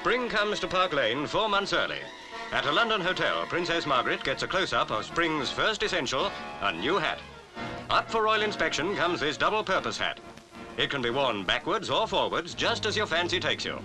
Spring comes to Park Lane four months early. At a London hotel, Princess Margaret gets a close-up of spring's first essential, a new hat. Up for royal inspection comes this double-purpose hat. It can be worn backwards or forwards, just as your fancy takes you.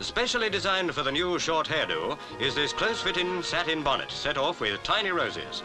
Specially designed for the new short hairdo is this close-fitting satin bonnet set off with tiny roses.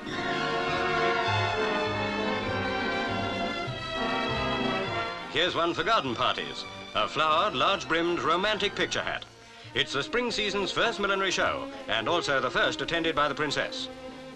Here's one for garden parties. A flowered, large-brimmed, romantic picture hat. It's the spring season's first millinery show, and also the first attended by the princess.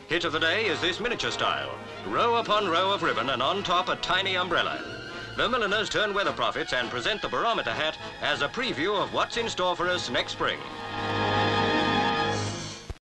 Hit of the day is this miniature style. Row upon row of ribbon and on top a tiny umbrella. The milliners turn weather prophets and present the barometer hat as a preview of what's in store for us next spring.